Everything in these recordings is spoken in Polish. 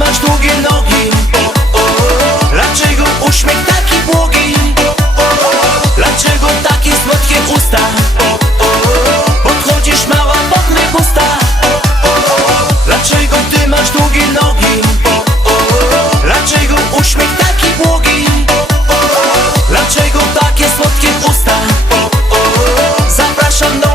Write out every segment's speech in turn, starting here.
masz długie nogi? O, o, o. Dlaczego uśmiech taki błogi?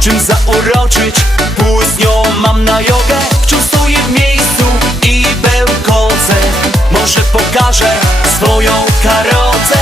czym zauroczyć Pół mam na jogę Wciąż w miejscu i bełkocę. Może pokażę swoją karocę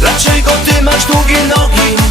Dlaczego ty masz długie nogi?